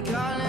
we got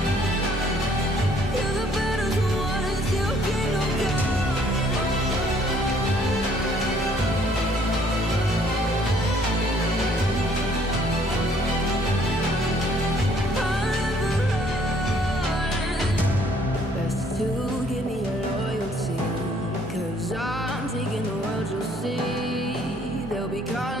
the